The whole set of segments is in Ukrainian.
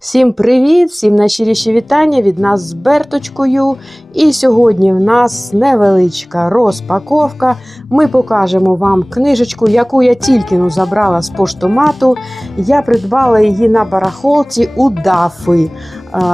Всім привіт, всім найщиріші вітання від нас з Берточкою. І сьогодні в нас невеличка розпаковка. Ми покажемо вам книжечку, яку я тільки забрала з поштомату. Я придбала її на барахолці у Дафи.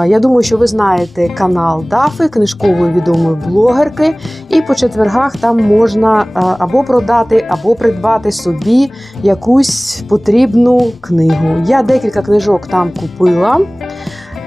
Я думаю, що ви знаєте канал Дафи, книжкової відомої блогерки. І по четвергах там можна або продати, або придбати собі якусь потрібну книгу. Я декілька книжок там купила.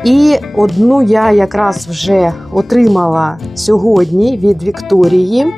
І одну я якраз вже отримала сьогодні від Вікторії.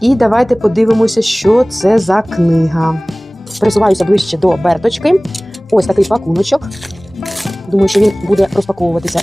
І давайте подивимося, що це за книга. Присуваюся ближче до берточки. Ось такий пакуночок. Думаю, що він буде розпаковуватися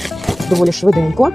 доволі швиденько.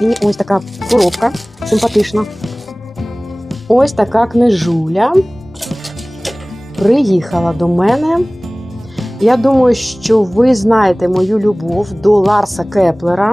І ось така коробка симпатична. Ось така книжуля приїхала до мене. Я думаю, що ви знаєте мою любов до Ларса Кеплера.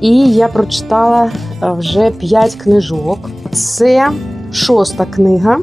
І я прочитала е, вже 5 книжок. Це шоста книга.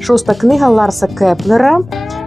Шоста книга Ларса Кеплера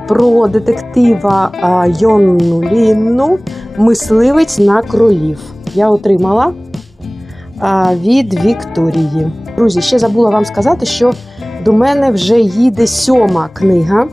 про детектива Йонну Лінну Мисливець на кролів. Я отримала від Вікторії. Друзі, ще забула вам сказати, що до мене вже їде сьома книга.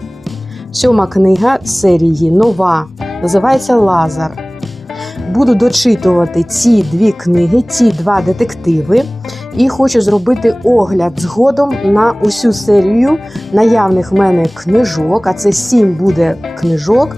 Сьома книга серії нова. Називається Лазар. Буду дочитувати ці дві книги, ці два детективи, і хочу зробити огляд згодом на усю серію наявних в мене книжок. А це сім буде книжок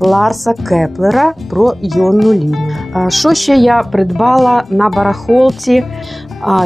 Ларса Кеплера про Йонну. А Що ще я придбала на барахолці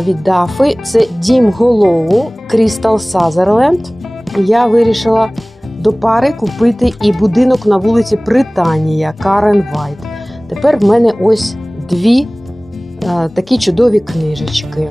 від Дафи? Це Дім Голоу Крістал Сазерленд. Я вирішила до пари купити і будинок на вулиці Британія Карен Вайт. Тепер в мене ось дві а, такі чудові книжечки.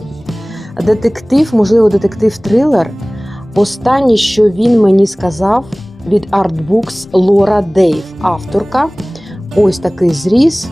Детектив, можливо, детектив-трилер. Останнє, що він мені сказав від Artbooks Лора Дейв, авторка. Ось такий зріз.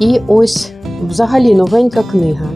І ось взагалі новенька книга.